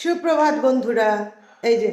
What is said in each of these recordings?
সুপ্রভাত বন্ধুরা, এই যে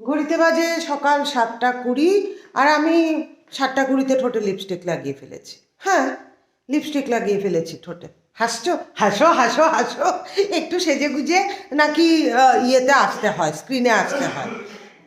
ঘড়িতে বাজে সকাল সাতটা কুড়ি আর আমি সাতটা কুড়িতে ঠোঁটে লিপস্টিক লাগিয়ে ফেলেছি। হ্যাঁ লিপস্টিক লাগিয়ে ফেলেছি ঠোঁটে। হাসছো? হাসো হাসো হাসো। একটু সেজে গুজে নাকি ইয়েতে আসতে হয় স্ক্রিনে আসতে হয়।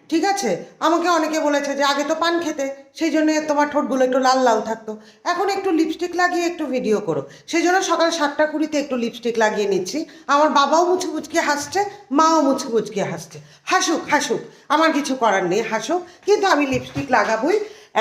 ঠিক আছে? আমাকে অনেকে বলেছে যে আগে তো পান খেতে, সেই জন্য তোমার ঠোঁটগুলো একটু লাল লাল থাকতো। এখন একটু লিপস্টিক লাগিয়ে একটু ভিডিও করো। সেই জন্য সকাল সাতটা কুড়িতে একটু লিপস্টিক লাগিয়ে নিচ্ছি। আমার বাবাও মুছে মুচকে হাসছে, মাও মুছে মুচকে হাসছে। হাসুক হাসুক, আমার কিছু করার নেই, হাসুক। কিন্তু আমি লিপস্টিক লাগাবই।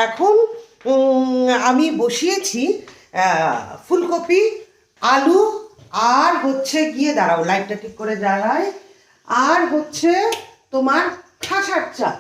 এখন আমি বসিয়েছি ফুলকপি, আলু, আর হচ্ছে গিয়ে, দাঁড়াও লাইটটা ঠিক করে দাঁড়ায় আর হচ্ছে তোমার খাসার চাল।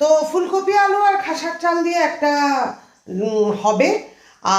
তো ফুলকপি, আলু আর খাসার চাল দিয়ে একটা হবে।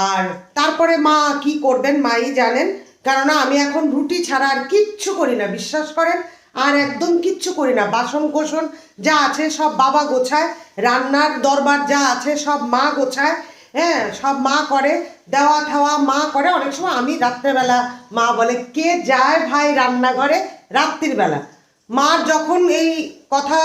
আর তারপরে মা কি করবেন, মাই জানেন। কেননা আমি এখন রুটি ছাড়া আর কিচ্ছু করি না, বিশ্বাস করেন? আর একদম কিচ্ছু করি না। বাসন কোসন যা আছে সব বাবা গোছায়, রান্নার দরবার যা আছে সব মা গোছায় হ্যাঁ? সব মা করে, দেওয়া ঠাওয়া মা করে। অনেক সময় আমি রাত্রেবেলা মা বলে, কে যায় ভাই রান্নাঘরে? রাত্রির বেলা। মার যখন এই কথা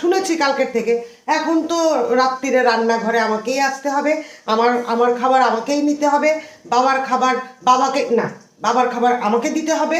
শুনেছি কালকের থেকে, এখন তো রাত্রিরে রান্নাঘরে আমাকেই আসতে হবে, আমার আমার খাবার আমাকেই নিতে হবে, বাবার খাবার বাবাকে, না, বাবার খাবার আমাকে দিতে হবে,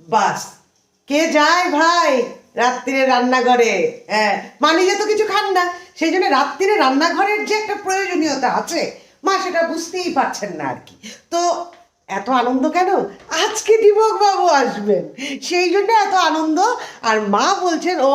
বাস। কে যায় ভাই রাত্রিরে রান্নাঘরে? হ্যাঁ মা নিজে তো কিছু খান না। সেই জন্য রাত্রিরে রান্নাঘরের যে একটা প্রয়োজনীয়তা আছে, মা সেটা বুঝতেই পারছেন না আর কি। তো এত আনন্দ কেন? আজকে দীপক বাবু আসবেন। সেই জন্য এত আনন্দ। আর মা বলছেন ও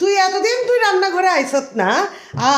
তুই এতদিন তুই রান্নাঘরে আইসত না।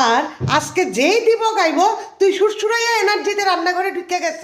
আর আজকে যেই দীপক আইব তুই সুরসুরাইয়া এনার্জিতে রান্নাঘরে ঢুকে গেছ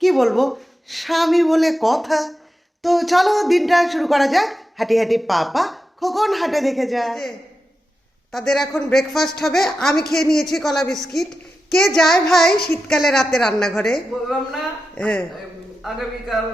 কি বলব? স্বামী বলে কথা। তো চলো দিনটা শুরু করা যাক। হাঁটি হাঁটি পা পা খোকন হাঁটে দেখে যায়। তাদের এখন ব্রেকফাস্ট হবে। আমি খেয়ে নিয়েছি কলা বিস্কিট। কে যায় ভাই শীতকালে রাতে রান্নাঘরে? বললাম না হ্যাঁ। আগামীকাল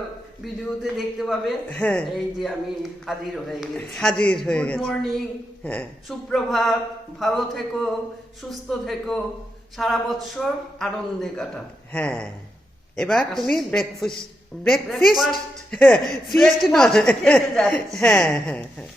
ভিডিওতে দেখতে পাবে। হ্যাঁ। এই যে আমি হাজির হয়ে গেছি। হাজির হয়ে গুড মর্নিং হ্যাঁ। সুপ্রভাত ভালো থেকো সুস্থ থেকো সারা বৎসর আনন্দে কাটা হ্যাঁ। এবার তুমি ব্রেকফাস্ট ব্রেকফাস্ট ফিস্ট যাচ্ছি। হ্যাঁ হ্যাঁ হ্যাঁ।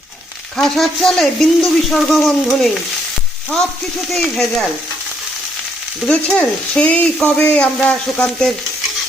খাসার চালে বিন্দু বিসর্গ গন্ধ নেই। সব কিছুতেই ভেজাল। বুঝেছেন? সেই কবে আমরা সুকান্তের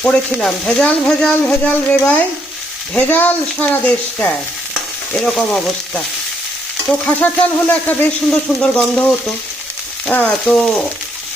পড়েছিলাম। ভেজাল ভেজাল ভেজাল রে ভাই। ভেজাল সারা দেশটায়। এরকম অবস্থা। তো খাসার চাল হলে একটা বেশ সুন্দর সুন্দর গন্ধ হতো। হ্যাঁ, তো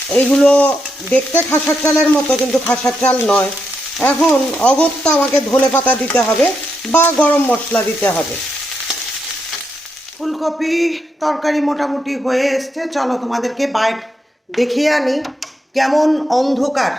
এইগুলো দেখতে খাসার চালের মতো কিন্তু খাসার চাল নয়। এখন অগত্যা আমাকে ধনে পাতা দিতে হবে বা গরম মশলা দিতে হবে। ফুলকপি তরকারি মোটামুটি হয়ে এসছে। চলো তোমাদেরকে বাইট দেখিয়ে আনি কেমন অন্ধকার।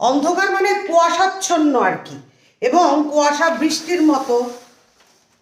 অন্ধকার মানে কুয়াশাচ্ছন্ন আর কি। এবং কুয়াশা বৃষ্টির মতো।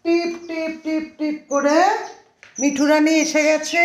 টিপ টিপ টিপ টিপ করে মিঠু রানী এসে গেছে।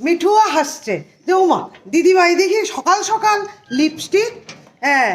মিঠুয়া হাসছে। দেউমা দিদিভাই দেখি সকাল সকাল লিপস্টিক হ্যাঁ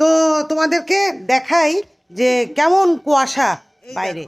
তো তোমাদেরকে দেখাই যে কেমন কুয়াশা বাইরে।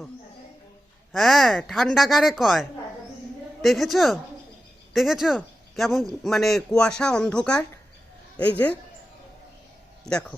হ্যাঁ ঠান্ডা কারে কয়? দেখেছ? দেখেছ? কেমন মানে কুয়াশা, অন্ধকার, এই যে, দেখো।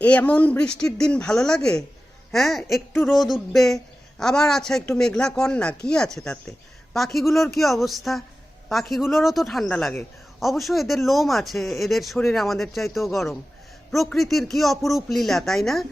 এমন বৃষ্টির দিন ভালো লাগে? হ্যাঁ একটু রোদ উঠবে, আবার আচ্ছা একটু মেঘলা কর না কি আছে তাতে? পাখিগুলোর কি অবস্থা? পাখিগুলোরও তো ঠান্ডা লাগে। অবশ্য এদের লোম আছে, এদের শরীর আমাদের চাইতেও গরম। প্রকৃতির কি অপরূপ লীলা, তাই না?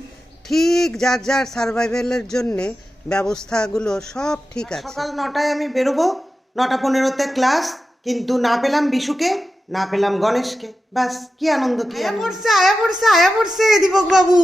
ঠিক যার যার সার্ভাইভেলের জন্যে ব্যবস্থাগুলো সব ঠিক আছে। সকাল নটায় আমি বেরোবো। নটা পনেরোতে ক্লাস কিন্তু না পেলাম বিশুকে না পেলাম গণেশকে। বাস কি আনন্দ কি আয়া পড়ছে আয়া পড়ছে আয়া পড়ছে দীপক বাবু।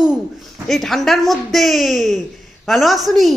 এই ঠান্ডার মধ্যে। ভালো আসুনি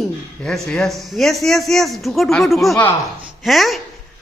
yes yes yes yes yes ঢুকো ঢুকো ঢুকো। হ্যাঁ?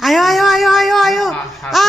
আয়ো আয়ো আয়ো আয়ো আয়ো।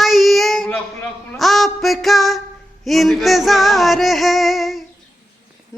আইয়ে আপকা ইন্তেজার হে।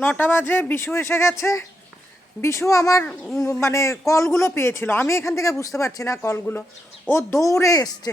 নটা বাজে বিশু এসে গেছে। বিশু আমার মানে কলগুলো পেয়েছিল। আমি এখান থেকে বুঝতে পারছি না কলগুলো। ও দৌড়ে এসছে।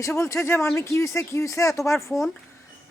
এসে বলছে যে আমি কী হয়েছে কী হয়েছে এতবার ফোন?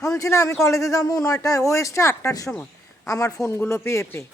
আমি বলছি, না, আমি কলেজে যাব নয়টায়। ও এসছে আটটার সময় আমার ফোনগুলো পেয়ে পেয়ে।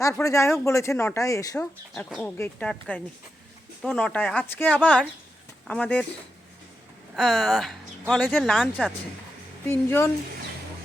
তারপরে যাই হোক, বলেছে, নটায় এসো। এখন ও গেটটা আটকায়নি। তো নটায়। আজকে আবার আমাদের কলেজে লাঞ্চ আছে। তিনজন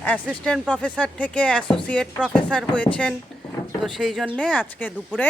অ্যাসিস্ট্যান্ট প্রফেসর থেকে অ্যাসোসিয়েট প্রফেসর হয়েছেন। তো সেই জন্যে আজকে দুপুরে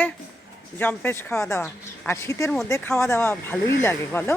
জম্পেশ খাওয়া দাওয়া। আর শীতের মধ্যে খাওয়া দাওয়া ভালোই লাগে, বলো?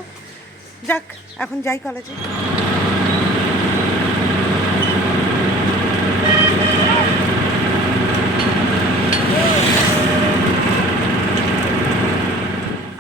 যাক, এখন যাই কলেজে।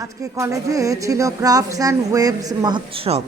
আজকে কলেজে ছিল ক্রাফটস অ্যান্ড ওয়েবস মহোৎসব।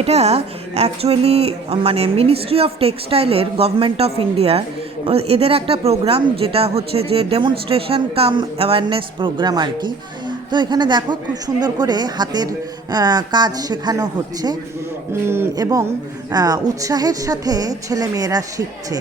এটা অ্যাকচুয়ালি মানে মিনিস্ট্রি অফ টেক্সটাইলের গভর্নমেন্ট অফ ইন্ডিয়া এদের একটা প্রোগ্রাম যেটা হচ্ছে যে ডেমনস্ট্রেশন কাম অ্যাওয়ারনেস প্রোগ্রাম আর কি। তো এখানে দেখো খুব সুন্দর করে হাতের কাজ শেখানো হচ্ছে। এবং উৎসাহের সাথে ছেলে মেয়েরা শিখছে।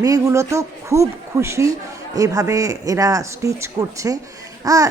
মেয়েগুলো তো খুব খুশি এভাবে এরা স্টিচ করছে।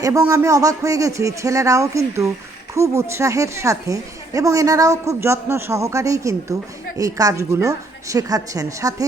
এবং আমি অবাক হয়ে গেছি, ছেলেরাও কিন্তু খুব উৎসাহের সাথে এবং এনারাও খুব যত্ন সহকারেই কিন্তু এই কাজগুলো শেখাচ্ছেন। সাথে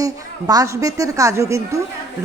বাঁশ বেতের কাজও কিন্তু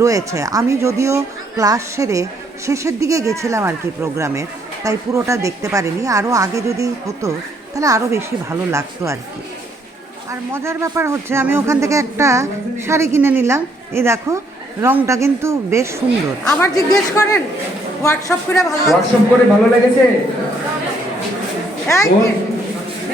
রয়েছে। আমি যদিও ক্লাস সেরে শেষের দিকে গেছিলাম আর কি প্রোগ্রামের তাই পুরোটা দেখতে পারিনি। আরও আগে যদি হতো তাহলে আরও বেশি ভালো লাগতো আর কি। আর মজার ব্যাপার হচ্ছে আমি ওখান থেকে একটা শাড়ি কিনে নিলাম। এই দেখো রংটা কিন্তু বেশ সুন্দর। আবার জিজ্ঞেস করেন হোয়াটসঅ্যাপ করে ভালো হোয়াটসঅ্যাপ করে ভালো লেগেছে?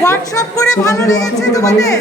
হোয়াটসঅ্যাপ করে ভালো লেগেছে তোমাদের?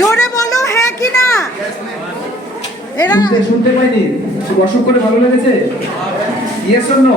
জোরে বলো হ্যাঁ কি না? এরা শুনতে পাইনি। হোয়াটসঅ্যাপ করে ভালো লেগেছে? ইয়েস অর নো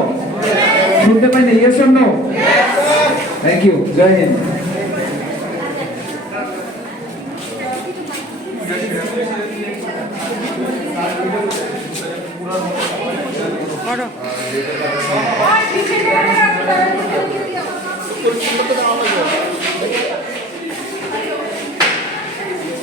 শুনতে পাইনি। Yes or no thank you জয় হিন্দ করো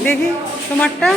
দেখি তোমারটা।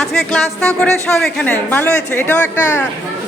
আজকে ক্লাস না করে সব এখানে ভালো হয়েছে। এটাও একটা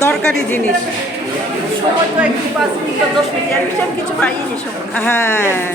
দরকারি জিনিস। হ্যাঁ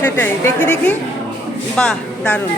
সেটাই। দেখি দেখি। বাহ দারুণ।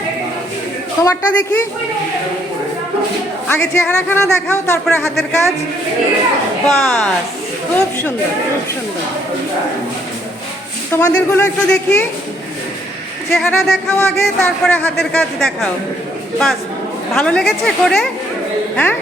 তোমারটা দেখি। আগে চেহারাখানা দেখাও তারপরে হাতের কাজ। বাস খুব সুন্দর খুব সুন্দর। তোমাদেরগুলো একটু দেখি। চেহারা দেখাও আগে, তারপরে হাতের কাজ দেখাও। বাস, ভালো লেগেছে করে? হ্যাঁ?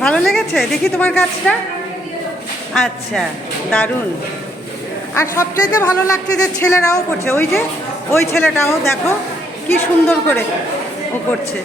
ভালো লেগেছে? দেখি তোমার কাজটা। আচ্ছা দারুণ। আর সবচাইতে ভালো লাগছে যে ছেলেরাও করছে। ওই যে, ওই ছেলেটাও দেখো, কি সুন্দর করে ও করছে।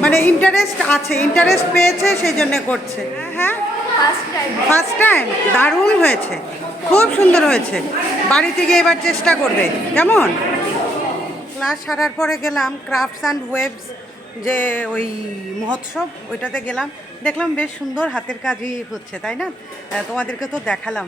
মানে ইন্টারেস্ট আছে ইন্টারেস্ট পেয়েছে, সেই জন্যে করছে। হ্যাঁ? ফার্স্ট টাইম দারুণ হয়েছে। খুব সুন্দর হয়েছে। বাড়িতে গিয়ে এবার চেষ্টা করবে। কেমন? ক্লাস সারার পরে গেলাম ক্রাফটস অ্যান্ড ওয়েবস যে ওই মহোৎসব, ওইটাতে গেলাম। দেখলাম বেশ সুন্দর হাতের কাজই হচ্ছে, তাই না? তোমাদেরকে তো দেখালাম।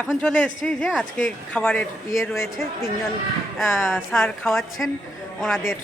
এখন চলে এসেছি যে আজকে খাবারের ইয়ে রয়েছে। তিনজন স্যার খাওয়াচ্ছেন ওনাদের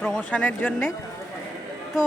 প্রমোশনের জন্যে। তো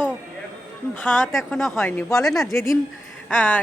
ভাত এখনও হয়নি। বলে না, যেদিন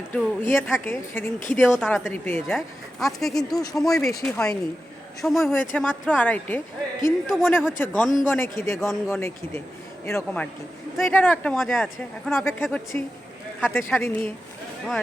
একটু ইয়ে থাকে, সেদিন খিদেও তাড়াতাড়ি পেয়ে যায়। আজকে কিন্তু সময় বেশি হয়নি। সময় হয়েছে মাত্র আড়াইটে, কিন্তু মনে হচ্ছে গনগনে খিদে গনগনে খিদে, এরকম আর কি। তো এটারও একটা মজা আছে। এখন অপেক্ষা করছি হাতের শাড়ি নিয়ে।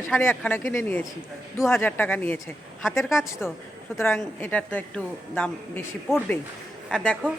শাড়ি একখানা কিনে নিয়েছি। দু হাজার টাকা নিয়েছে। হাতের কাজ তো, সুতরাং এটার তো একটু দাম বেশি পড়বেই। আর দেখো,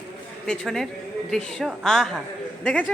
পেছনের দৃশ্য, আহা! দেখেছ?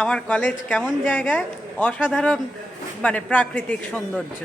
আমার কলেজ কেমন জায়গায় অসাধারণ মানে প্রাকৃতিক সৌন্দর্য।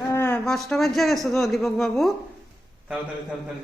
হ্যাঁ পাঁচটা বাজে গেছে তো দীপক বাবু তাড়াতাড়ি তাড়াতাড়ি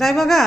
যাইবা গা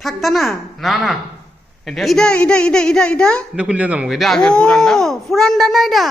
থাকতা না? না না। এটা এটা খুললে যাব এটা আগের পুরানটা। পুরানটা না এটা?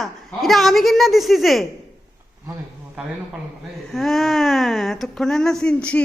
এটা আমি কিনা দিছি যে। মানে হ্যাঁ এতক্ষণে না চিনছি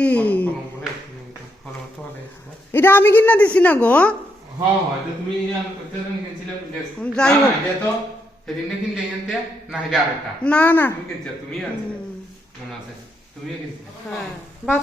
এটা আমি কিনা দিছি না গো যাই হোক। না না বাস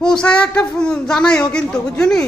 পৌঁছায় একটা জানাইও কিন্তু বুঝছনি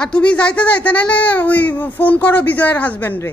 আর তুমি যাইতে যাইতে নাইলে ওই ফোন করো বিজয়ের হাজবেন্ড রে।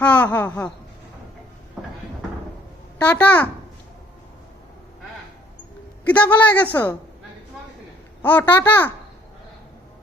হ্যাঁ হ্যাঁ হ্যাঁ টাটা। কিতা ফেলায় গেছো? ও টাটা।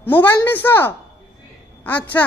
মোবাইল নিছ। আচ্ছা।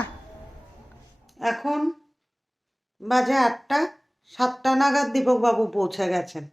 এখন বাজে আটটা সাতটা নাগাদ দীপকবাবু পৌঁছে গেছেন।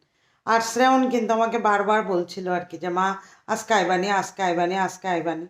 আর শ্রেয়ন কিন্তু আমাকে বারবার বলছিল আর কি যে মা আজকে আইবানি আজকে আইবানি আজকে আইবানি।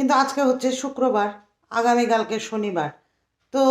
কিন্তু আজকে হচ্ছে শুক্রবার আগামীকালকে শনিবার। তো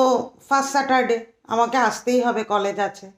ফার্স্ট স্যাটারডে আমাকে আসতেই হবে কলেজ আছে।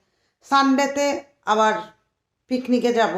সানডেতে আবার পিকনিকে যাব।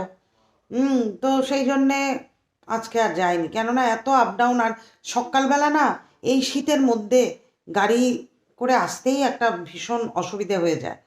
হুম তো সেই জন্যে আজকে আর যাইনি। কেননা এত আপ ডাউন আর সকালবেলা না এই শীতের মধ্যে গাড়ি করে আসতেই একটা ভীষণ অসুবিধে হয়ে যায়।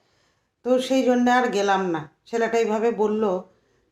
তো সেই জন্যে আর গেলাম না। ছেলেটা এইভাবে বলল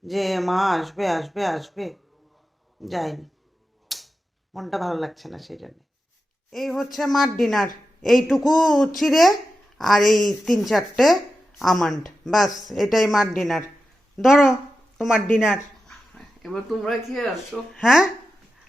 যে, মা, আসবে আসবে আসবে। যাইনি। মনটা ভালো লাগছে না সেই জন্যে। এই হচ্ছে মার ডিনার এইটুকু চিড়ে আর এই তিন চারটে আমন্ড। বাস এটাই মার ডিনার ধরো তোমার ডিনার এবার তোমরা খেয়ে আসো। হ্যাঁ?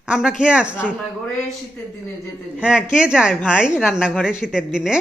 আমরা খেয়ে আসছি। রান্নাঘরে শীতের দিনে যেতে হ্যাঁ কে যায় ভাই রান্নাঘরে শীতের দিনে?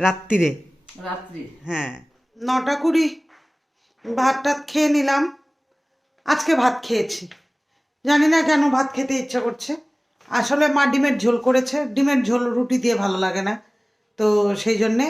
রাত্রিরে। রাত্রি। হ্যাঁ। নটা কুড়ি। ভাত টাত খেয়ে নিলাম। আজকে ভাত খেয়েছি। জানি না কেন ভাত খেতে ইচ্ছা করছে। আসলে মা ডিমের ঝোল করেছে। ডিমের ঝোল রুটি দিয়ে ভালো লাগে না। তো সেই জন্যে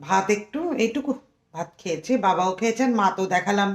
ভাত একটু, এইটুকু ভাত খেয়েছি। বাবাও খেয়েছেন, মা তো দেখালাম।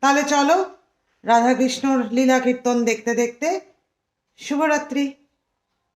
তাহলে চলো রাধাকৃষ্ণর লীলা কীর্তন দেখতে দেখতে শুভরাত্রি।